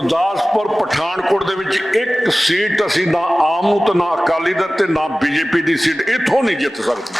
ਗੁਰਦਾਸਪੁਰ, ਪਠਾਨਕੋਟ ਦੇ ਵਿੱਚ ਇੱਕ ਸੀਟ ਅਸੀਂ ਨਾ ਆਮ ਨੂੰ ਤੇ ਨਾ ਅਕਾਲੀ ਦਲ ਤੇ ਨਾ ਬੀਜੇਪੀ ਦੀ ਸੀਟ ਇੱਥੋਂ ਨਹੀਂ ਜਿੱਤ ਸਕਦੀ।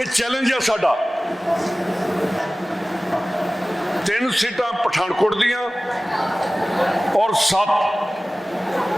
ਇਹ ਚੈਲੰਜ ਹੈ ਸਾਡਾ। ਤਿੰਨ ਸੀਟਾਂ ਪਠਾਨਕੋਟ ਦੀਆਂ ਔਰ ਸੱਤ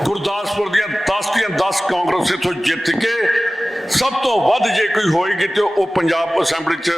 ਗੁਰਦਾਸਪੁਰ ਦੀਆਂ 10 ਦੀਆਂ 10 ਕਾਂਗਰਸ ਇਥੋਂ ਜਿੱਤ ਕੇ ਸਭ ਤੋਂ ਵੱਧ ਜੇ ਕੋਈ ਹੋਏਗੀ ਤੇ ਉਹ ਪੰਜਾਬ ਅਸੈਂਬਲੀ ਚ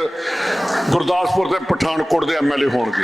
ਗੁਰਦਾਸਪੁਰ ਤੇ ਪਠਾਨਕੋਟ ਦੇ ਐਮਐਲਏ ਹੋਣਗੇ।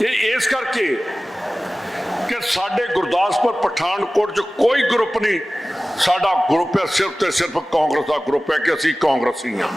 ਇਹ ਇਸ ਕਰਕੇ ਕਿ ਸਾਡੇ ਗੁਰਦਾਸਪੁਰ ਪਠਾਨਕੋਟ ਚ ਕੋਈ ਗਰੁੱਪ ਨਹੀਂ, ਸਾਡਾ ਗਰੁੱਪ ਹੈ ਸਿਰਫ ਤੇ ਸਿਰਫ ਕਾਂਗਰਸ ਦਾ ਗਰੁੱਪ ਹੈ ਕਿ ਅਸੀਂ ਕਾਂਗਰਸੀ ਹਾਂ।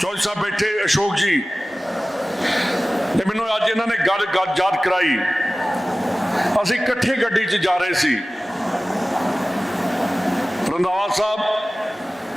ਚੌਧਰੀ ਸਾਹਿਬ ਬੈਠੇ ਅਸ਼ੋਕ ਜੀ, ਤੇ ਮੈਨੂੰ ਅੱਜ ਇਹਨਾਂ ਨੇ ਗੱਲ ਗੱਲ ਯਾਦ ਕਰਾਈ। ਅਸੀਂ ਇਕੱਠੇ ਗੱਡੀ 'ਚ ਜਾ ਰਹੇ ਸੀ। ਰੰਧਾਵਾ ਸਾਹਿਬ,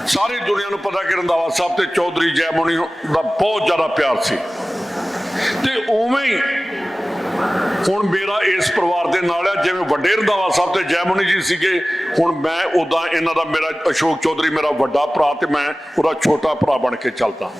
ਸਾਰੀ ਦੁਨੀਆ ਨੂੰ ਪਤਾ ਕਿ ਰੰਧਾਵਾ ਸਾਹਿਬ ਤੇ ਚੌਧਰੀ ਜੈਮੁਨੀ ਦਾ ਬਹੁਤ ਜ਼ਿਆਦਾ ਪਿਆਰ ਸੀ। ਤੇ ਉਵੇਂ ਹੀ ਹੁਣ ਮੇਰਾ ਇਸ ਪਰਿਵਾਰ ਦੇ ਨਾਲ ਹੈ ਜਿਵੇਂ ਵੱਡੇ ਰੰਧਾਵਾ ਸਾਹਿਬ ਤੇ ਜੈਮੁਨੀ ਜੀ ਸੀਗੇ, ਹੁਣ ਮੈਂ ਉਦਾਂ ਇਹਨਾਂ ਦਾ ਮੇਰਾ ਅਸ਼ੋਕ ਚੌਧਰੀ ਮੇਰਾ ਵੱਡਾ ਭਰਾ ਤੇ ਮੈਂ ਉਹਦਾ ਛੋਟਾ ਭਰਾ ਬਣ ਕੇ ਚੱਲਦਾ।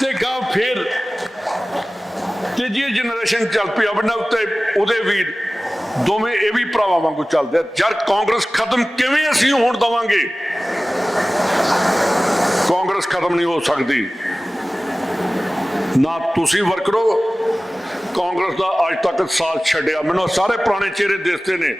ਤੇ ਗਾ ਫਿਰ ਤੀਜੀ ਜਨਰੇਸ਼ਨ ਚੱਲ ਪਈ ਅਬਨਵ ਤੇ ਉਹਦੇ ਵੀ ਦੋਵੇਂ ਇਹ ਵੀ ਭਰਾਵਾਂ ਵਾਂਗੂ ਚੱਲਦੇ ਆ। ਯਾਰ ਕਾਂਗਰਸ ਖਤਮ ਕਿਵੇਂ ਅਸੀਂ ਹੋਣ ਦਵਾਂਗੇ? ਕਾਂਗਰਸ ਖਤਮ ਨਹੀਂ ਹੋ ਸਕਦੀ। ਨਾ ਤੁਸੀਂ ਵਰਕਰੋ ਕਾਂਗਰਸ ਦਾ ਅੱਜ ਤੱਕ ਸਾਥ ਛੱਡਿਆ। ਮੈਨੂੰ ਸਾਰੇ ਪੁਰਾਣੇ ਚਿਹਰੇ ਦਿਸਦੇ ਨੇ।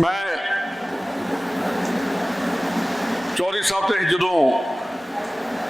ਮੈਂ ਚੌਧਰੀ ਸਾਹਿਬ ਤੇ ਜਦੋਂ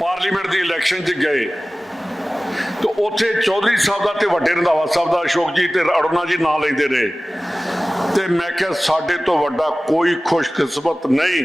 ਪਾਰਲੀਮੈਂਟ ਦੀ ਇਲੈਕਸ਼ਨ 'ਚ ਗਏ, ਤੇ ਉੱਥੇ ਚੌਧਰੀ ਸਾਹਿਬ ਦਾ ਤੇ ਵੱਡੇ ਰੰਧਾਵਾ ਸਾਹਿਬ ਦਾ ਅਸ਼ੋਕ ਜੀ ਤੇ ਅਰੁਣਾ ਜੀ ਨਾਂ ਲੈਂਦੇ ਰਹੇ ਤੇ ਮੈਂ ਕਿਹਾ, ਸਾਡੇ ਤੋਂ ਵੱਡਾ ਕੋਈ ਖੁਸ਼ਕਿਸਮਤ ਨਹੀਂ।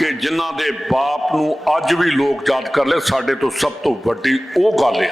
ਕਿ ਜਿਨ੍ਹਾਂ ਦੇ ਬਾਪ ਨੂੰ ਅੱਜ ਵੀ ਲੋਕ ਯਾਦ ਕਰ ਲੈ ਸਾਡੇ ਤੋਂ ਸਭ ਤੋਂ ਵੱਡੀ ਉਹ ਗੱਲ ਹੈ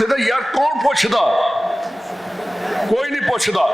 ਤੇ ਯਾਰ ਕੌਣ ਪੁੱਛਦਾ? ਕੋਈ ਨਹੀਂ ਪੁੱਛਦਾ।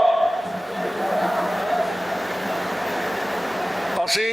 ਅਸੀਂ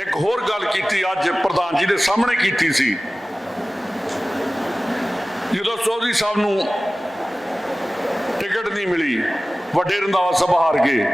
ਇੱਕ ਹੋਰ ਗੱਲ ਕੀਤੀ ਅੱਜ ਪ੍ਰਧਾਨ ਜੀ ਦੇ ਸਾਹਮਣੇ ਕੀਤੀ ਸੀ। ਜਦੋਂ ਚੌਧਰੀ ਸਾਹਿਬ ਨੂੰ ਟਿਕਟ ਨਹੀਂ ਮਿਲੀ, ਵੱਡੇ ਰੰਧਾਵਾ ਸਭਾ ਹਾਰ ਗਏ।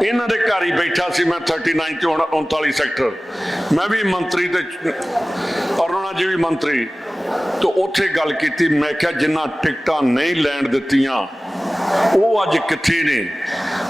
ਇਹਨਾਂ ਦੇ ਘਰ ਹੀ ਬੈਠਾ ਸੀ ਮੈਂ 39 ਤੇ ਹੁਣ 39 ਸੈਕਟਰ। ਮੈਂ ਵੀ ਮੰਤਰੀ ਤੇ ਅਰੁਣਾ ਜੀ ਵੀ ਮੰਤਰੀ। ਤੇ ਉੱਥੇ ਗੱਲ ਕੀਤੀ, ਮੈਂ ਕਿਹਾ ਜਿੰਨਾ ਟਿਕਟਾਂ ਨਹੀਂ ਲੈਣ ਦਿੱਤੀਆਂ, ਉਹ ਅੱਜ ਕਿੱਥੇ ਨੇ?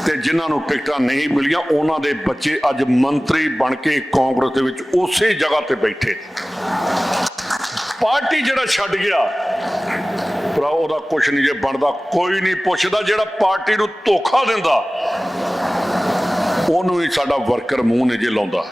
ਤੇ ਜਿਨ੍ਹਾਂ ਨੂੰ ਟਿਕਟਾਂ ਨਹੀਂ ਮਿਲੀਆਂ, ਉਹਨਾਂ ਦੇ ਬੱਚੇ ਅੱਜ ਮੰਤਰੀ ਬਣ ਕੇ ਕਾਂਗਰਸ ਦੇ ਵਿੱਚ ਉਸੇ ਜਗ੍ਹਾ ਤੇ ਬੈਠੇ। ਪਾਰਟੀ ਜਿਹੜਾ ਛੱਡ ਗਿਆ, ਭਰਾ, ਉਹਦਾ ਕੁਝ ਨਹੀਂ ਜੇ ਬਣਦਾ, ਕੋਈ ਨਹੀਂ ਪੁੱਛਦਾ ਜਿਹੜਾ ਪਾਰਟੀ ਨੂੰ ਧੋਖਾ ਦਿੰਦਾ। ਉਹਨੂੰ ਹੀ ਸਾਡਾ ਵਰਕਰ ਮੂੰਹ ਨੇ ਜੇ ਲਾਉਂਦਾ।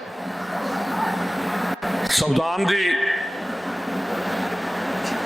ਸੰਵਿਧਾਨ ਦੀ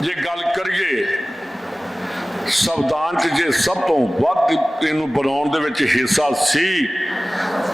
ਜੇ ਗੱਲ ਕਰੀਏ, ਸੰਵਿਧਾਨ 'ਚ ਜੇ ਸਭ ਤੋਂ ਵੱਧ ਇਹਨੂੰ ਬਣਾਉਣ ਦੇ ਵਿੱਚ ਹਿੱਸਾ ਸੀ,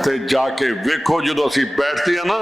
ਤੇ ਜਾ ਕੇ ਵੇਖੋ ਜਦੋਂ ਅਸੀਂ ਬੈਠਦੇ ਆ ਨਾ,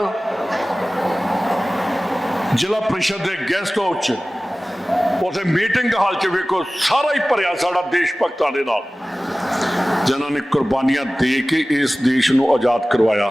ਜ਼ਿਲ੍ਹਾ ਪ੍ਰੀਸ਼ਦ ਦੇ ਗੈਸਟ ਹਾਊਸ 'ਚ, ਉਥੇ ਮੀਟਿੰਗ ਹਾਲ 'ਚ ਵੇਖੋ, ਸਾਰਾ ਹੀ ਭਰਿਆ ਸਾਡਾ ਦੇਸ਼ ਭਗਤਾਂ ਦੇ ਨਾਲ। ਜਿਨ੍ਹਾਂ ਨੇ ਕੁਰਬਾਨੀਆਂ ਦੇ ਕੇ ਇਸ ਦੇਸ਼ ਨੂੰ ਆਜ਼ਾਦ ਕਰਵਾਇਆ।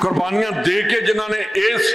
ਕੁਰਬਾਨੀਆਂ ਦੇ ਕੇ ਜਿਨ੍ਹਾਂ ਨੇ ਇਸ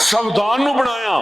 ਸੰਵਿਧਾਨ ਨੂੰ ਬਣਾਇਆ।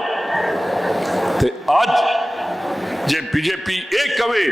ਤੇ ਅੱਜ ਜੇ ਬੀਜੇਪੀ ਇਹ ਕਵੇ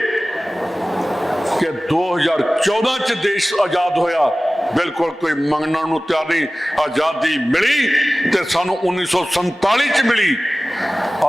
ਕਿ 2014 ਚ ਦੇਸ਼ ਆਜ਼ਾਦ ਹੋਇਆ, ਬਿਲਕੁਲ ਕੋਈ ਮੰਗਣ ਨੂੰ ਤਿਆਰ ਨਹੀਂ, ਆਜ਼ਾਦੀ ਮਿਲੀ ਤੇ ਸਾਨੂੰ 1947 ਚ ਮਿਲੀ।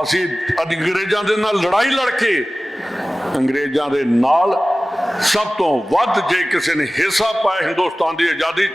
ਅਸੀਂ ਅੰਗਰੇਜ਼ਾਂ ਦੇ ਨਾਲ ਲੜਾਈ ਲੜ ਕੇ ਅੰਗਰੇਜ਼ਾਂ ਦੇ ਨਾਲ ਸਭ ਤੋਂ ਵੱਧ ਜੇ ਕਿਸੇ ਨੇ ਹਿੱਸਾ ਪਾਇਆ ਹਿੰਦੁਸਤਾਨ ਦੀ ਆਜ਼ਾਦੀ,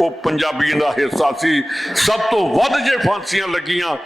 ਉਹ ਪੰਜਾਬੀਆਂ ਦਾ ਹਿੱਸਾ ਸੀ। ਸਭ ਤੋਂ ਵੱਧ ਜੇ ਫਾਂਸੀਆਂ ਲੱਗੀਆਂ,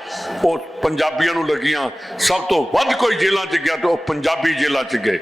ਉਹ ਪੰਜਾਬੀਆਂ ਨੂੰ ਲੱਗੀਆਂ। ਸਭ ਤੋਂ ਵੱਧ ਕੋਈ ਜੇਲ੍ਹਾਂ 'ਚ ਗਿਆ ਤੇ ਉਹ ਪੰਜਾਬੀ ਜੇਲ੍ਹਾਂ 'ਚ ਗਏ।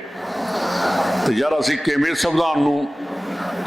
ਤੇ ਯਾਰ ਅਸੀਂ ਕਿਵੇਂ ਸੰਵਿਧਾਨ ਨੂੰ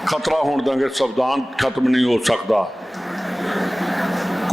ਖਤਰਾ ਹੋਣ ਦਾਂਗੇ? ਸੰਵਿਧਾਨ ਖਤਮ ਨਹੀਂ ਹੋ ਸਕਦਾ।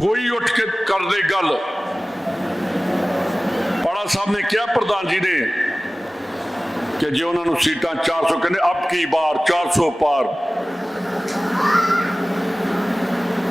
ਕੋਈ ਉੱਠ ਕੇ ਕਰ ਦੇ ਗੱਲ। ਪਾੜਾ ਸਾਹਿਬ ਨੇ ਕਿਹਾ, ਪ੍ਰਧਾਨ ਜੀ ਨੇ ਕਿ ਜੇ ਉਹਨਾਂ ਨੂੰ ਸੀਟਾਂ 400 ਕਹਿੰਦੇ, ਅਬ ਕੀ ਬਾਰ 400 ਪਾਰ।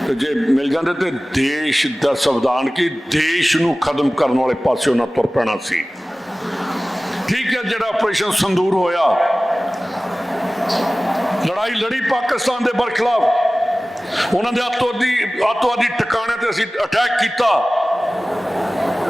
ਤੇ ਜੇ ਮਿਲ ਜਾਂਦੇ ਤੇ ਦੇਸ਼ ਦਾ ਸੰਵਿਧਾਨ ਕੀ? ਦੇਸ਼ ਨੂੰ ਖਤਮ ਕਰਨ ਵਾਲੇ ਪਾਸੇ ਉਹਨਾਂ ਤੁਰ ਪੈਣਾ ਸੀ। ਠੀਕ ਹੈ, ਜਿਹੜਾ ਆਪਰੇਸ਼ਨ ਸੰਦੂਰ ਹੋਇਆ, ਲੜਾਈ ਲੜੀ ਪਾਕਿਸਤਾਨ ਦੇ ਬਰਖਲਾਫ। ਉਹਨਾਂ ਦੇ ਅੱਤਵਾਦੀ ਅੱਤਵਾਦੀ ਟਿਕਾਣੇ ਤੇ ਅਸੀਂ ਅਟੈਕ ਕੀਤਾ।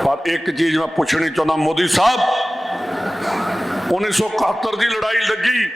ਪਰ ਇੱਕ ਚੀਜ਼ ਮੈਂ ਪੁੱਛਣੀ ਚਾਹੁੰਦਾ, ਮੋਦੀ ਸਾਹਿਬ 1971 ਦੀ ਲੜਾਈ ਲੱਗੀ।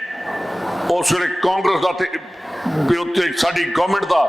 ਉਸ ਵੇਲੇ ਕਾਂਗਰਸ ਦਾ ਤੇ ਉੱਤੇ ਸਾਡੀ ਗਵਰਨਮੈਂਟ ਦਾ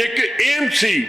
ਇੱਕ ਏਮ ਸੀ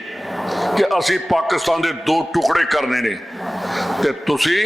ਕਿ ਅਸੀਂ ਪਾਕਿਸਤਾਨ ਦੇ ਦੋ ਟੁਕੜੇ ਕਰਨੇ ਨੇ। ਤੇ ਤੁਸੀਂ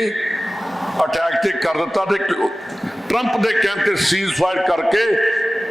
ਅਟੈਕ ਤੇ ਕਰ ਦਿੱਤਾ ਤੇ ਟਰੰਪ ਦੇ ਕਹਿਣ ਤੇ ਸੀਜ਼ ਫਾਇਰ ਕਰਕੇ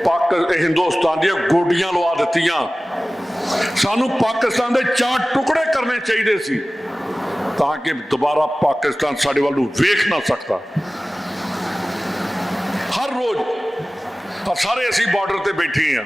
ਪਾਕ ਹਿੰਦੁਸਤਾਨ ਦੀਆਂ ਗੋਡੀਆਂ ਲਵਾ ਦਿੱਤੀਆਂ। ਸਾਨੂੰ ਪਾਕਿਸਤਾਨ ਦੇ ਚਾਰ ਟੁਕੜੇ ਕਰਨੇ ਚਾਹੀਦੇ ਸੀ ਤਾਂ ਕਿ ਦੁਬਾਰਾ ਪਾਕਿਸਤਾਨ ਸਾਡੇ ਵੱਲ ਨੂੰ ਵੇਖ ਨਾ ਸਕਦਾ। ਹਰ ਰੋਜ਼। ਆ ਸਾਰੇ ਅਸੀਂ ਬਾਰਡਰ ਤੇ ਬੈਠੇ ਆ।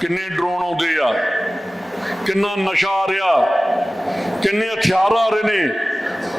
ਕਿੰਨੇ ਡਰੋਨ ਆਉਂਦੇ ਆ। ਕਿੰਨਾ ਨਸ਼ਾ ਆ ਰਿਹਾ। ਕਿੰਨੇ ਹਥਿਆਰ ਆ ਰਹੇ ਨੇ।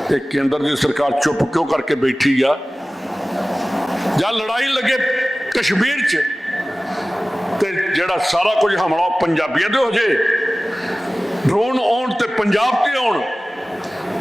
ਤੇ ਕੇਂਦਰ ਦੀ ਸਰਕਾਰ ਚੁੱਪ ਕਿਉਂ ਕਰਕੇ ਬੈਠੀ ਆ? ਜਾਂ ਲੜਾਈ ਲੱਗੇ ਕਸ਼ਮੀਰ 'ਚ। ਤੇ ਜਿਹੜਾ ਸਾਰਾ ਕੁਝ ਹਮਲਾ ਪੰਜਾਬੀਆਂ ਦੇ ਹੋ ਜੇ। ਡਰੋਨ ਆਉਣ ਤੇ ਪੰਜਾਬ ਤੇ ਆਉਣ।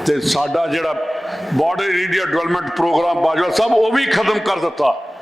ਤੇ ਸਾਡਾ ਜਿਹੜਾ border area development program Bajwa Sahib ਉਹ ਵੀ ਖਤਮ ਕਰ ਦਿੱਤਾ।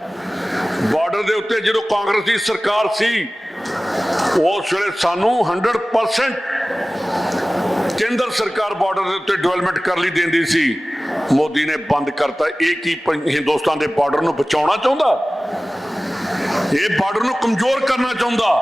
ਬਾਰਡਰ ਦੇ ਉੱਤੇ ਜਦੋਂ ਕਾਂਗਰਸ ਦੀ ਸਰਕਾਰ ਸੀ, ਉਸ ਵੇਲੇ ਸਾਨੂੰ 100% ਕੇਂਦਰ ਸਰਕਾਰ ਬਾਰਡਰ ਦੇ ਉੱਤੇ ਡਿਵੈਲਪਮੈਂਟ ਕਰ ਲਈ ਦਿੰਦੀ ਸੀ। ਮੋਦੀ ਨੇ ਬੰਦ ਕਰਤਾ। ਇਹ ਕੀ ਹਿੰਦੁਸਤਾਨ ਦੇ ਬਾਰਡਰ ਨੂੰ ਬਚਾਉਣਾ ਚਾਹੁੰਦਾ? ਇਹ ਬਾਰਡਰ ਨੂੰ ਕਮਜ਼ੋਰ ਕਰਨਾ ਚਾਹੁੰਦਾ?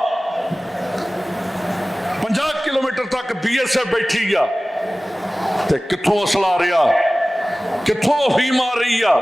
50 ਕਿਲੋਮੀਟਰ ਤੱਕ ਬੀਐਸਐਫ ਬੈਠੀ ਆ। ਤੇ ਕਿੱਥੋਂ ਅਸਲਾ ਆ ਰਿਹਾ? ਕਿੱਥੋਂ ਅਫੀਮ ਆ ਰਹੀ ਆ?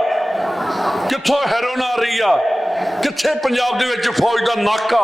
ਕਿੱਥੋਂ ਹੈਰੋਨ ਆ ਰਹੀ ਆ? ਕਿੱਥੇ ਪੰਜਾਬ ਦੇ ਵਿੱਚ ਫੌਜ ਦਾ ਨਾਕਾ?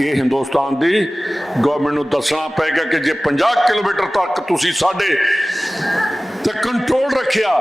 ਇਹ ਹਿੰਦੁਸਤਾਨ ਦੀ ਗਵਰਨਮੈਂਟ ਨੂੰ ਦੱਸਣਾ ਪਏਗਾ ਕਿ ਜੇ 50 ਕਿਲੋਮੀਟਰ ਤੱਕ ਤੁਸੀਂ ਸਾਡੇ ਤੇ ਕੰਟਰੋਲ ਰੱਖਿਆ,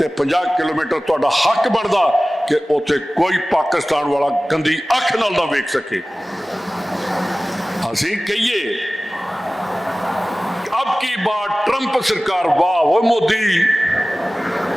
ਤੇ 50 ਕਿਲੋਮੀਟਰ ਤੁਹਾਡਾ ਹੱਕ ਬਣਦਾ ਕਿ ਉੱਥੇ ਕੋਈ ਪਾਕਿਸਤਾਨ ਵਾਲਾ ਗੰਦੀ ਅੱਖ ਨਾਲ ਨਾ ਵੇਖ ਸਕੇ। ਅਸੀਂ ਕਹੀਏ, ਅਬ ਕੀ ਬਾਤ, ਟਰੰਪ ਸਰਕਾਰ ਵਾਹ ਉਹ ਮੋਦੀ।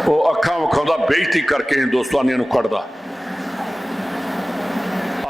ਉਹ ਅੱਖਾਂ ਵਿਖਾਉਂਦਾ, ਬੇਇੱਜ਼ਤੀ ਕਰਕੇ ਹਿੰਦੁਸਤਾਨੀਆਂ ਨੂੰ ਕੱਢਦਾ।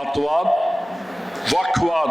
ਅੱਤਵਾਦ, ਵੱਖਵਾਦ,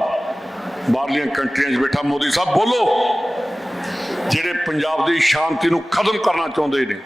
ਬਾਹਰਲੀਆਂ ਕੰਟਰੀਆਂ 'ਚ ਬੈਠਾ ਮੋਦੀ ਸਾਹਿਬ, ਬੋਲੋ। ਜਿਹੜੇ ਪੰਜਾਬ ਦੀ ਸ਼ਾਂਤੀ ਨੂੰ ਖਤਮ ਕਰਨਾ ਚਾਹੁੰਦੇ ਨੇ,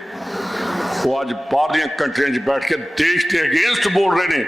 ਉਹ ਅੱਜ ਬਾਹਰਲੀਆਂ ਕੰਟਰੀਆਂ 'ਚ ਬੈਠ ਕੇ ਦੇਸ਼ ਦੇ ਅਗੇਂਸਟ ਬੋਲ ਰਹੇ ਨੇ।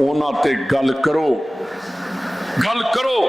ਉਹਨਾਂ ਤੇ ਗੱਲ ਕਰੋ। ਗੱਲ ਕਰੋ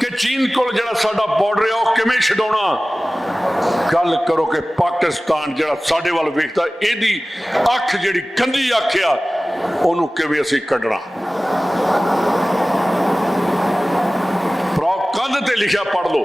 ਕਿ ਚੀਨ ਕੋਲ ਜਿਹੜਾ ਸਾਡਾ ਬਾਰਡਰ ਹੈ ਉਹ ਕਿਵੇਂ ਛਡਾਉਣਾ? ਗੱਲ ਕਰੋ ਕਿ ਪਾਕਿਸਤਾਨ ਜਿਹੜਾ ਸਾਡੇ ਵੱਲ ਵੇਖਦਾ, ਇਹਦੀ ਅੱਖ ਜਿਹੜੀ ਕੰਦੀ ਅੱਖ ਆ, ਉਹਨੂੰ ਕਿਵੇਂ ਅਸੀਂ ਕੱਢਣਾ? ਪ੍ਰੋਪ ਕੰਧ ਤੇ ਲਿਖਿਆ ਪੜ ਲਓ।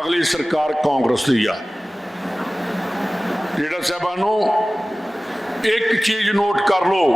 ਅਗਲੀ ਸਰਕਾਰ ਕਾਂਗਰਸ ਦੀ ਆ। ਜਿਹੜਾ ਸਾਹਿਬਾਂ ਨੂੰ ਇੱਕ ਚੀਜ਼ ਨੋਟ ਕਰ ਲਓ,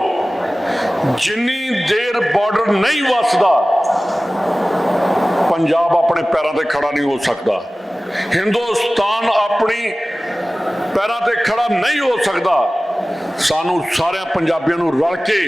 ਜਿੰਨੀ ਦੇਰ ਬਾਰਡਰ ਨਹੀਂ ਵਸਦਾ, ਪੰਜਾਬ ਆਪਣੇ ਪੈਰਾਂ ਤੇ ਖੜਾ ਨਹੀਂ ਹੋ ਸਕਦਾ। ਹਿੰਦੁਸਤਾਨ ਆਪਣੀ ਪੈਰਾਂ ਤੇ ਖੜਾ ਨਹੀਂ ਹੋ ਸਕਦਾ। ਸਾਨੂੰ ਸਾਰਿਆਂ ਪੰਜਾਬੀਆਂ ਨੂੰ ਰਲ ਕੇ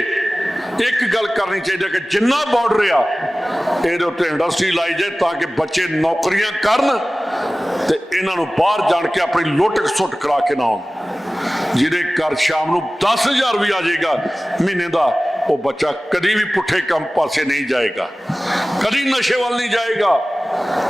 ਇੱਕ ਗੱਲ ਕਰਨੀ ਚਾਹੀਦੀ ਹੈ ਕਿ ਜਿੰਨਾ ਬਾਰਡਰ ਆ, ਇਹਦੇ ਉੱਤੇ ਇੰਡਸਟਰੀ ਲਾਈ ਜਾਏ ਤਾਂ ਕਿ ਬੱਚੇ ਨੌਕਰੀਆਂ ਕਰਨ ਤੇ ਇਹਨਾਂ ਨੂੰ ਬਾਹਰ ਜਾਣ ਕੇ ਆਪਣੀ ਲੁੱਟ ਸੁੱਟ ਕਰਾ ਕੇ ਨਾ ਆਉਣ। ਜਿਹਦੇ ਘਰ ਸ਼ਾਮ ਨੂੰ 10000 ਵੀ ਆ ਜਾਏਗਾ, ਮਹੀਨੇ ਦਾ, ਉਹ ਬੱਚਾ ਕਦੀ ਵੀ ਪੁੱਠੇ ਕੰਮ ਪਾਸੇ ਨਹੀਂ ਜਾਏਗਾ। ਕਦੀ ਨਸ਼ੇ ਵੱਲ ਨਹੀਂ ਜਾਏਗਾ,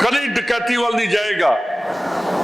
ਕਦੀ ਡਕੈਤੀ ਵੱਲ ਨਹੀਂ ਜਾਏਗਾ।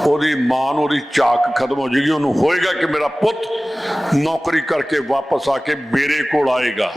ਉਹਦੀ ਮਾਂ ਨੂੰ ਉਹਦੀ ਝਾਕ ਖਤਮ ਹੋ ਜਾਏਗੀ, ਉਹਨੂੰ ਹੋਏਗਾ ਕਿ ਮੇਰਾ ਪੁੱਤ ਨੌਕਰੀ ਕਰਕੇ ਵਾਪਸ ਆ ਕੇ ਮੇਰੇ ਕੋਲ ਆਏਗਾ।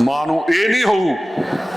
ਮਾਂ ਨੂੰ ਇਹ ਨਹੀਂ ਹੋਊ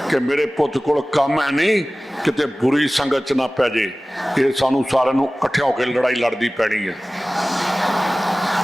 ਕਿ ਮੇਰੇ ਪੁੱਤ ਕੋਲ ਕੰਮ ਹੈ ਨਹੀਂ, ਕਿਤੇ ਬੁਰੀ ਸੰਗਤ ਚ ਨਾ ਪੈ ਜੇ। ਇਹ ਸਾਨੂੰ ਸਾਰਿਆਂ ਨੂੰ ਇਕੱਠਿਆਂ ਹੋ ਕੇ ਲੜਾਈ ਲੜਦੀ ਪੈਣੀ ਹੈ।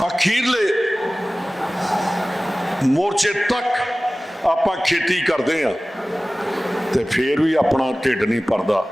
ਅਖੀਰਲੇ ਮੋਰਚੇ ਤੱਕ ਆਪਾਂ ਖੇਤੀ ਕਰਦੇ ਆ ਤੇ ਫੇਰ ਵੀ ਆਪਣਾ ਢਿੱਡ ਨਹੀਂ ਭਰਦਾ।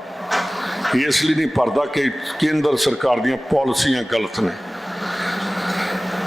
ਇਸ ਲਈ ਨਹੀਂ ਭਰਦਾ ਕਿ ਕੇਂਦਰ ਸਰਕਾਰ ਦੀਆਂ ਪਾਲਿਸੀਆਂ ਗਲਤ ਨੇ।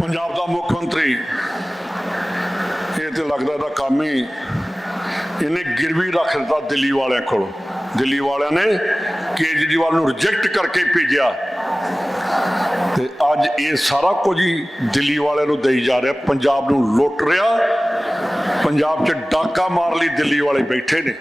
ਪੰਜਾਬ ਦਾ ਮੁੱਖ ਮੰਤਰੀ, ਇਹ ਤੇ ਲੱਗਦਾ ਦਾ ਕੰਮ ਹੀ ਇਹਨੇ ਗਿਰਵੀ ਰੱਖ ਦਿੱਤਾ ਦਿੱਲੀ ਵਾਲਿਆਂ ਕੋਲ। ਦਿੱਲੀ ਵਾਲਿਆਂ ਨੇ ਕੇਜਰੀਵਾਲ ਨੂੰ ਰਿਜੈਕਟ ਕਰਕੇ ਭੇਜਿਆ। ਤੇ ਅੱਜ ਇਹ ਸਾਰਾ ਕੁਝ ਹੀ ਦਿੱਲੀ ਵਾਲਿਆਂ ਨੂੰ ਦੇਈ ਜਾ ਰਿਹਾ। ਪੰਜਾਬ ਨੂੰ ਲੁੱਟ ਰਿਹਾ। ਪੰਜਾਬ 'ਚ ਡਾਕਾ ਮਾਰ ਲਈ ਦਿੱਲੀ ਵਾਲੇ ਬੈਠੇ ਨੇ।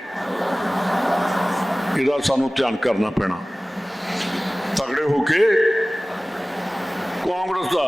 ਇਹਦਾ ਸਾਨੂੰ ਧਿਆਨ ਕਰਨਾ ਪੈਣਾ। ਤਗੜੇ ਹੋ ਕੇ ਕਾਂਗਰਸ ਦਾ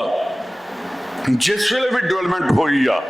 ਜਿਸ ਵੇਲੇ ਵੀ ਡਿਵੈਲਪਮੈਂਟ ਹੋਈ ਆ,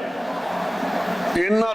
ਇਹਨਾਂ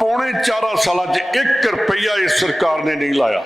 ਪੌਣੇ 4 ਸਾਲਾਂ 'ਚ 1 ਰੁਪਈਆ ਇਸ ਸਰਕਾਰ ਨੇ ਨਹੀਂ ਲਾਇਆ।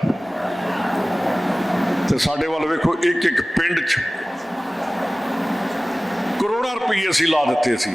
ਤੇ ਸਾਡੇ ਵੱਲ ਵੇਖੋ ਇੱਕ ਇੱਕ ਪਿੰਡ 'ਚ ਕਰੋੜਾਂ ਰੁਪਈਏ ਅਸੀਂ ਲਾ ਦਿੱਤੇ ਸੀ।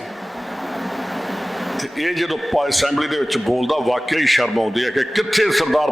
ਇਹ ਜਦੋਂ ਅਸੈਂਬਲੀ ਦੇ ਵਿੱਚ ਬੋਲਦਾ, ਵਾਕਿਆ ਹੀ ਸ਼ਰਮ ਆਉਂਦੀ ਹੈ ਕਿ ਕਿੱਥੇ ਸਰਦਾਰ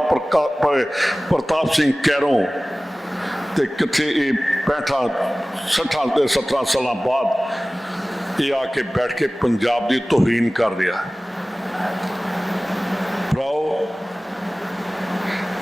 ਪ੍ਰਤਾਪ ਸਿੰਘ ਕੈਰੋਂ ਤੇ ਕਿੱਥੇ ਇਹ 65 60 ਤੇ 17 ਸਾਲਾਂ ਬਾਅਦ ਇਹ ਆ ਕੇ ਬੈਠ ਕੇ ਪੰਜਾਬ ਦੀ ਤੋਹੀਨ ਕਰ ਰਿਹਾ। ਭਰਾਓ,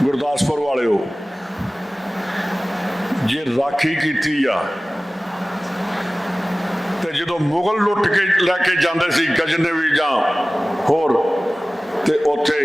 ਗੁਰਦਾਸਪੁਰ ਵਾਲਿਓ, ਜੇ ਰਾਖੀ ਕੀਤੀ ਆ ਜਦੋਂ ਮੁਗਲ ਲੁੱਟ ਕੇ ਲੈ ਕੇ ਜਾਂਦੇ ਸੀ ਗਜਨਵੀ ਜਾਂ ਹੋਰ, ਤੇ ਉੱਥੇ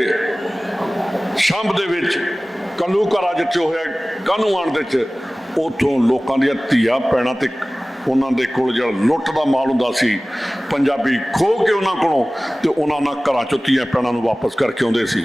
ਸ਼ੰਭ ਦੇ ਵਿੱਚ ਕਲੂਕਰਾ ਜਿੱਥੇ ਹੋਇਆ ਕਾਨੂੰਨ ਦੇ ਚ ਉਥੋਂ ਲੋਕਾਂ ਦੀਆਂ ਧੀਆਂ ਪੈਣਾ ਤੇ ਉਹਨਾਂ ਦੇ ਕੋਲ ਜਿਹੜਾ ਲੁੱਟ ਦਾ ਮਾਲ ਹੁੰਦਾ ਸੀ, ਪੰਜਾਬੀ ਖੋ ਕੇ ਉਹਨਾਂ ਕੋਲੋਂ, ਤੇ ਉਹਨਾਂ ਨਾਲ ਘਰਾਂ ਚੋਂ ਧੀਆਂ ਪੈਣਾ ਨੂੰ ਵਾਪਸ ਕਰਕੇ ਆਉਂਦੇ ਸੀ।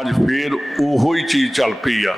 ਅੱਜ ਫੇਰ ਉਹੋ ਹੀ ਚੀਜ਼ ਚੱਲ ਪਈ ਆ।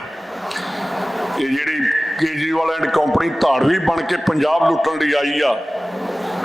ਇਹ ਜਿਹੜੀ ਕੇਜਰੀਵਾਲ ਐਂਡ ਕੰਪਨੀ ਧਾੜਵੀ ਬਣ ਕੇ ਪੰਜਾਬ ਲੁੱਟਣ ਲਈ ਆਈ ਆ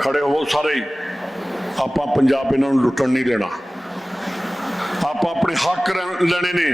ਖੜੇ ਹੋ ਸਾਰੇ ਹੀ। ਆਪਾਂ ਪੰਜਾਬ ਇਹਨਾਂ ਨੂੰ ਲੁੱਟਣ ਨਹੀਂ ਦੇਣਾ। ਆਪਾਂ ਆਪਣੇ ਹੱਕ ਲੈਣੇ ਨੇ।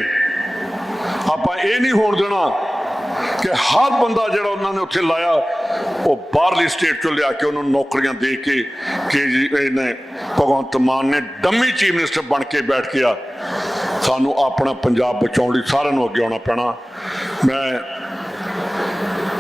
ਆਪਾਂ ਇਹ ਨਹੀਂ ਹੋਣ ਦੇਣਾ ਕਿ ਹਰ ਬੰਦਾ ਜਿਹੜਾ ਉਹਨਾਂ ਨੇ ਉੱਥੇ ਲਾਇਆ, ਉਹ ਬਾਹਰਲੀ ਸਟੇਟ ਚੋਂ ਲਿਆ ਕੇ ਉਹਨਾਂ ਨੂੰ ਨੌਕਰੀਆਂ ਦੇ ਕੇ ਕਿ ਇਹਨੇ ਭਗਵੰਤ ਮਾਨ ਨੇ ਡੰਮੀ ਚੀਫ ਮਿਨਿਸਟਰ ਬਣ ਕੇ ਬੈਠ ਗਿਆ ਸਾਨੂੰ ਆਪਣਾ ਪੰਜਾਬ ਬਚਾਉਣ ਲਈ ਸਾਰਿਆਂ ਨੂੰ ਅੱਗੇ ਆਉਣਾ ਪੈਣਾ। ਮੈਂ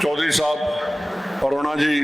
ਚੌਧਰੀ ਸਾਹਿਬ ਅਰੋਣਾ ਜੀ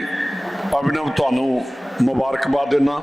ਅਭਿਨਵ, ਤੁਹਾਨੂੰ ਮੁਬਾਰਕਬਾਦ ਦਿੰਦਾ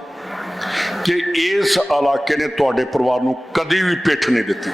ਕਿ ਇਸ ਇਲਾਕੇ ਨੇ ਤੁਹਾਡੇ ਪਰਿਵਾਰ ਨੂੰ ਕਦੀ ਵੀ ਪਿੱਠ ਨਹੀਂ ਦਿੱਤੀ।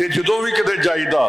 ਇਹ ਜਦੋਂ ਵੀ ਕਿਤੇ ਜਾਈਦਾ,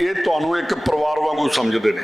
ਇਹ ਤੁਹਾਨੂੰ ਇੱਕ ਪਰਿਵਾਰ ਵਾਂਗੂ ਸਮਝਦੇ ਨੇ।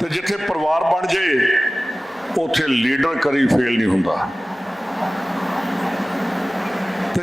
ਤੇ ਜਿੱਥੇ ਪਰਿਵਾਰ ਬਣ ਜੇ ਉੱਥੇ ਲੀਡਰ ਕਰੀ ਫੇਲ ਨਹੀਂ ਹੁੰਦਾ।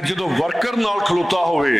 ਜਦੋਂ ਵਰਕਰ ਨਾਲ ਖਲੋਤਾ ਹੋਵੇ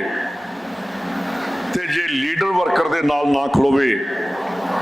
ਤੇ ਜੇ ਲੀਡਰ ਵਰਕਰ ਦੇ ਨਾਲ ਨਾ ਖਲੋਵੇ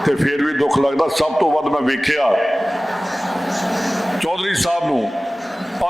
ਤੇ ਫਿਰ ਵੀ ਦੁੱਖ ਲੱਗਦਾ। ਸਭ ਤੋਂ ਵੱਧ ਮੈਂ ਵੇਖਿਆ ਚੌਧਰੀ ਸਾਹਿਬ ਨੂੰ।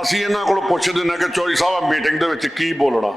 ਅਸੀਂ ਇਹਨਾਂ ਕੋਲ ਪੁੱਛਦੇ ਨੇ ਕਿ ਚੌਧਰੀ ਸਾਹਿਬ ਆ ਮੀਟਿੰਗ ਦੇ ਵਿੱਚ ਕੀ ਬੋਲਣਾ?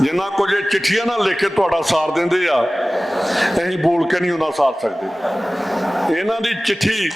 ਜਿੰਨਾ ਕੁਝ ਇਹ ਚਿੱਠੀਆਂ ਨਾਲ ਲਿਖ ਕੇ ਤੁਹਾਡਾ ਸਾਰ ਦਿੰਦੇ ਆ, ਅਸੀਂ ਬੋਲ ਕੇ ਨਹੀਂ ਉਹਨਾਂ ਸਾਰ ਸਕਦੇ। ਇਹਨਾਂ ਦੀ ਚਿੱਠੀ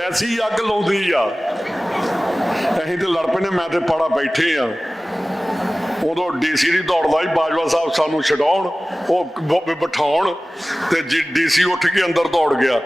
ਐਸੀ ਅੱਗ ਲਾਉਂਦੀ ਆ ਅਸੀਂ ਤੇ ਲੜ ਪਏ ਨੇ ਮੈਂ ਤੇ ਪਾੜਾ ਬੈਠੇ ਆ। ਉਦੋਂ ਡੀਸੀ ਦੀ ਦੌੜਦਾ ਹੀ ਬਾਜਵਾ ਸਾਹਿਬ ਸਾਨੂੰ ਛਡਾਉਣ, ਉਹ ਬਿਠਾਉਣ, ਤੇ ਡੀਸੀ ਉੱਠ ਕੇ ਅੰਦਰ ਦੌੜ ਗਿਆ।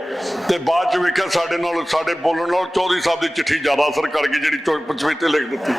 ਤੇ ਬਾਅਦ ਚ ਵੇਖਿਆ ਸਾਡੇ ਨਾਲ, ਸਾਡੇ ਬੋਲਣ ਨਾਲ ਚੌਧਰੀ ਸਾਹਿਬ ਦੀ ਚਿੱਠੀ ਜ਼ਿਆਦਾ ਅਸਰ ਕਰ ਗਈ, ਜਿਹੜੀ ਚੌ- ਲਿਖ ਦਿੱਤੀ।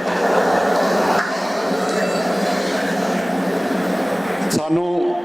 ਸਾਨੂੰ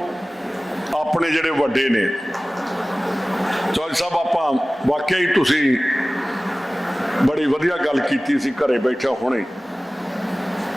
ਆਪਣੇ ਜਿਹੜੇ ਵੱਡੇ ਨੇ, ਚੌਧਰੀ ਸਾਹਿਬ, ਆਪਾਂ ਵਾਕਿਆ ਹੀ ਤੁਸੀਂ ਬੜੀ ਵਧੀਆ ਗੱਲ ਕੀਤੀ ਸੀ ਘਰੇ ਬੈਠਾ ਹੁਣੇ।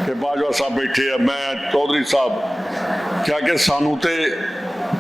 ਕਿ ਬਾਜਵਾ ਸਾਹਿਬ ਬੈਠੇ ਆ, ਮੈਂ ਚੌਧਰੀ ਸਾਹਿਬ, ਕਿਹਾ ਕਿ ਸਾਨੂੰ ਤੇ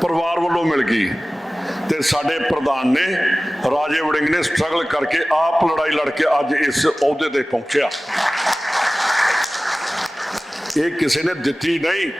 ਪਰਿਵਾਰ ਵੱਲੋਂ ਮਿਲ ਗਈ। ਤੇ ਸਾਡੇ ਪ੍ਰਧਾਨ ਨੇ ਰਾਜੇ ਵੜਿੰਗ ਨੇ ਸਟਰਗਲ ਕਰਕੇ ਆਪ ਲੜਾਈ ਲੜ ਕੇ ਅੱਜ ਇਸ ਅਹੁਦੇ ਤੇ ਪਹੁੰਚਿਆ। ਇਹ ਕਿਸੇ ਨੇ ਦਿੱਤੀ ਨਹੀਂ।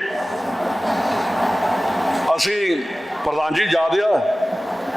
ਅਸੀਂ ਪ੍ਰਧਾਨ ਜੀ ਯਾਦ ਆ?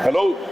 ਹੈਲੋ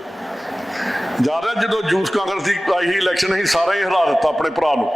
ਯਾਦ ਆ ਜਦੋਂ ਜੂਸ ਕਾਂਗਰਸ ਦੀ ਆਈ ਸੀ ਇਲੈਕਸ਼ਨ ਅਸੀਂ ਸਾਰਾ ਹੀ ਹਰਾ ਦਿੱਤਾ ਆਪਣੇ ਭਰਾ ਨੂੰ।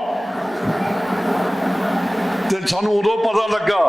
ਤੇ ਸਾਨੂੰ ਉਦੋਂ ਪਤਾ ਲੱਗਾ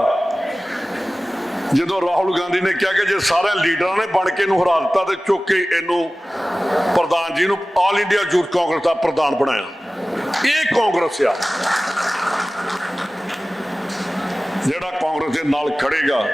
ਜਦੋਂ ਰਾਹੁਲ ਗਾਂਧੀ ਨੇ ਕਿਹਾ ਕਿ ਜੇ ਸਾਰੇ ਲੀਡਰਾਂ ਨੇ ਬਣ ਕੇ ਇਹਨੂੰ ਹਰਾ ਦਿੱਤਾ ਤੇ ਚੁੱਕ ਕੇ ਇਹਨੂੰ ਪ੍ਰਧਾਨ ਜੀ ਨੂੰ ਆਲ ਇੰਡੀਆ ਯੂਥ ਕਾਂਗਰਸ ਦਾ ਪ੍ਰਧਾਨ ਬਣਾਇਆ। ਇਹ ਕਾਂਗਰਸ ਆ। ਜਿਹੜਾ ਕਾਂਗਰਸ ਦੇ ਨਾਲ ਖੜੇਗਾ,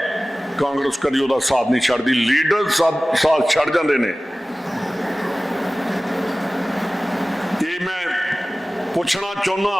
ਕਾਂਗਰਸ ਕਦੀ ਉਹਦਾ ਸਾਥ ਨਹੀਂ ਛੱਡਦੀ। ਲੀਡਰ ਸਾਥ ਸਾਥ ਛੱਡ ਜਾਂਦੇ ਨੇ ਇਹ ਮੈਂ ਪੁੱਛਣਾ ਚਾਹੁੰਦਾ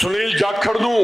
ਸੁਨੀਲ ਜਾਖੜ ਨੂੰ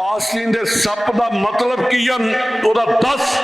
ਆਸਟਿਨ ਦੇ ਸੱਪ ਦਾ ਮਤਲਬ ਕੀ ਆ? ਉਹਦਾ ਦੱਸ।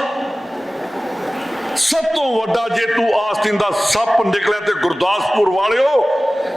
ਸਭ ਤੋਂ ਵੱਡਾ ਜੇ ਤੂੰ ਆਸਟਿਨ ਦਾ ਸੱਪ ਨਿਕਲਿਆ ਤੇ ਗੁਰਦਾਸਪੁਰ ਵਾਲਿਓ,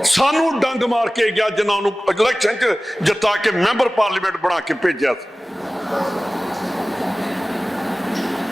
ਸਾਨੂੰ ਡੰਗ ਮਾਰ ਕੇ ਗਿਆ ਜਿਨ੍ਹਾਂ ਨੂੰ ਇਲੈਕਸ਼ਨ 'ਚ ਜਿੱਤਾ ਕੇ ਮੈਂਬਰ ਪਾਰਲੀਮੈਂਟ ਬਣਾ ਕੇ ਭੇਜਿਆ ਸੀ।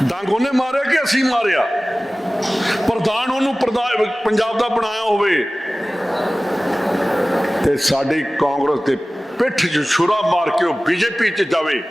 ਡੰਗ ਉਹਨੇ ਮਾਰਿਆ ਕਿ ਅਸੀਂ ਮਾਰਿਆ? ਪ੍ਰਧਾਨ ਉਹਨੂੰ ਪ੍ਰਧਾਨ ਪੰਜਾਬ ਦਾ ਬਣਾਇਆ ਹੋਵੇ। ਤੇ ਸਾਡੀ ਕਾਂਗਰਸ ਦੇ ਪਿੱਠ 'ਚ ਛੁਰਾ ਮਾਰ ਕੇ ਉਹ ਬੀਜੇਪੀ 'ਚ ਜਾਵੇ।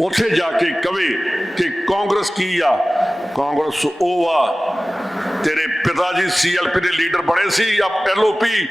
ਉੱਥੇ ਜਾ ਕੇ ਕਵੇ ਕਿ ਕਾਂਗਰਸ ਕੀ ਆ? ਕਾਂਗਰਸ ਉਹ ਆ, ਤੇਰੇ ਪਿਤਾ ਜੀ ਸੀਐਲਪੀ ਦੇ ਲੀਡਰ ਬਣੇ ਸੀ ਜਾਂ ਐਲਓਪੀ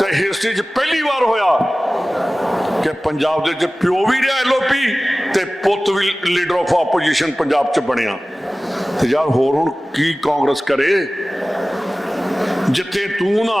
ਤੇ ਹਿਸਟਰੀ 'ਚ ਪਹਿਲੀ ਵਾਰ ਹੋਇਆ ਕਿ ਪੰਜਾਬ ਦੇ ਵਿੱਚ ਪਿਓ ਵੀ ਰਿਹਾ ਐਲਓਪੀ ਤੇ ਪੁੱਤ ਵੀ ਲੀਡਰ ਆਫ ਆਪੋਜੀਸ਼ਨ ਪੰਜਾਬ 'ਚ ਬਣਿਆ। ਤੇ ਯਾਰ ਹੋਰ ਹੁਣ ਕੀ ਕਾਂਗਰਸ ਕਰੇ? ਜਿੱਥੇ ਤੂੰ ਨਾ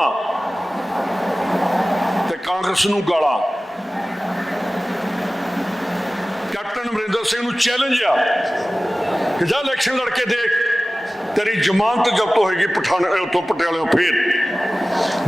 ਤੇ ਕਾਂਗਰਸ ਨੂੰ ਗਾਲਾਂ। ਕੈਪਟਨ ਅਮਰਿੰਦਰ ਸਿੰਘ ਨੂੰ ਚੈਲੰਜ ਆ। ਕਿ ਜਾ ਇਲੈਕਸ਼ਨ ਲੜ ਕੇ ਦੇਖ। ਤੇਰੀ ਜ਼ਮਾਨਤ ਜ਼ਬਤ ਹੋਏਗੀ ਪਠਾਨ ਉੱਥੋਂ ਪਟਿਆਲੇ ਫੇਰ।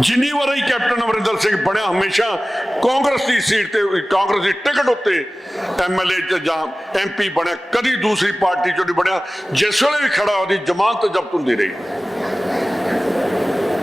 ਜਿੰਨੀ ਵਾਰੀ ਕੈਪਟਨ ਅਮਰਿੰਦਰ ਸਿੰਘ ਬਣਿਆ, ਹਮੇਸ਼ਾ ਕਾਂਗਰਸ ਦੀ ਸੀਟ ਤੇ, ਕਾਂਗਰਸ ਦੀ ਟਿਕਟ ਉੱਤੇ ਐਮਐਲਏ ਜਾਂ ਐਮਪੀ ਬਣਿਆ, ਕਦੀ ਦੂਸਰੀ ਪਾਰਟੀ ਚੋਂ ਨਹੀਂ ਬਣਿਆ, ਜਿਸ ਵੇਲੇ ਵੀ ਖੜਾ ਉਹਦੀ ਜ਼ਮਾਨਤ ਜ਼ਬਤ ਹੁੰਦੀ ਰਹੀ।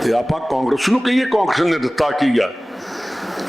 ਤੇ ਆਪਾਂ ਕਾਂਗਰਸ ਨੂੰ ਕਹੀਏ, ਕਾਂਗਰਸ ਨੇ ਦਿੱਤਾ ਕੀ ਆ?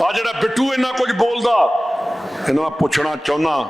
ਆ ਜਿਹੜਾ ਬਿੱਟੂ ਇੰਨਾ ਕੁਝ ਬੋਲਦਾ, ਇਹਨਾਂ ਮੈਂ ਪੁੱਛਣਾ ਚਾਹੁੰਦਾ,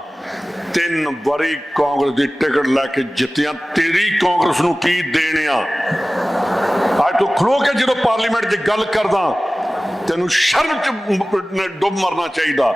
ਤਿੰਨ ਵਾਰੀ ਕਾਂਗਰਸ ਦੀ ਟਿਕਟ ਲੈ ਕੇ ਜਿੱਤਿਆ, ਤੇਰੀ ਕਾਂਗਰਸ ਨੂੰ ਕੀ ਦੇਣਿਆ ਆ? ਅੱਜ ਤੂੰ ਖਲੋ ਕੇ ਜਦੋਂ ਪਾਰਲੀਮੈਂਟ 'ਚ ਗੱਲ ਕਰਦਾ ਤੈਨੂੰ ਸ਼ਰਮ 'ਚ ਡੁੱਬ ਮਰਨਾ ਚਾਹੀਦਾ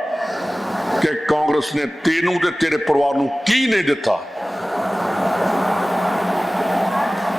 ਕਿ ਕਾਂਗਰਸ ਨੇ ਤੈਨੂੰ ਤੇ ਤੇਰੇ ਪਰਿਵਾਰ ਨੂੰ ਕੀ ਨਹੀਂ ਦਿੱਤਾ?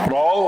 ਭਰਾਓ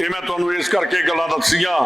ਇਹ ਮੈਂ ਤੁਹਾਨੂੰ ਇਸ ਕਰਕੇ ਗੱਲਾਂ ਦੱਸੀਆਂ।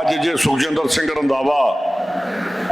ਅੱਜ ਜੇ ਸੁਖਜਿੰਦਰ ਸਿੰਘ ਰੰਧਾਵਾ,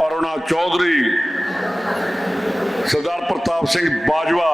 ਅਰੁਣਾ ਚੌਧਰੀ, ਸਰਦਾਰ ਪ੍ਰਤਾਪ ਸਿੰਘ ਬਾਜਵਾ,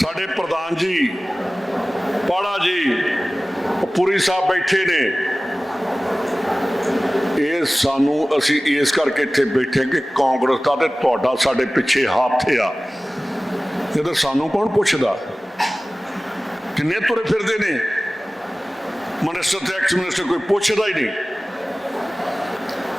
ਸਾਡੇ ਪ੍ਰਧਾਨ ਜੀ, ਪਾੜਾ ਜੀ ਪੁਰੀ ਸਾਹਿਬ ਬੈਠੇ ਨੇ। ਇਹ ਸਾਨੂੰ ਅਸੀਂ ਇਸ ਕਰਕੇ ਇੱਥੇ ਬੈਠੇ ਕਿ ਕਾਂਗਰਸ ਦਾ ਤੇ ਤੁਹਾਡਾ ਸਾਡੇ ਪਿੱਛੇ ਹੱਥ ਆ। ਇਹ ਤਾਂ ਸਾਨੂੰ ਕੌਣ ਪੁੱਛਦਾ? ਕਿੰਨੇ ਤੁਰੇ ਫਿਰਦੇ ਨੇ? ਮਨਿਸਟਰ ਤੇ ਐਕਸ ਮਨਿਸਟਰ ਕੋਈ ਪੁੱਛਦਾ ਹੀ ਨਹੀਂ।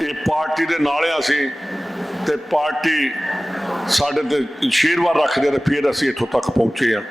ਇਹ ਪਾਰਟੀ ਦੇ ਨਾਲ ਆ ਅਸੀਂ ਤੇ ਪਾਰਟੀ ਸਾਡੇ ਤੇ ਸ਼ੀਰਵਾਦ ਰੱਖਦੇ ਤੇ ਫਿਰ ਅਸੀਂ ਇੱਥੋਂ ਤੱਕ ਪਹੁੰਚੇ ਆ।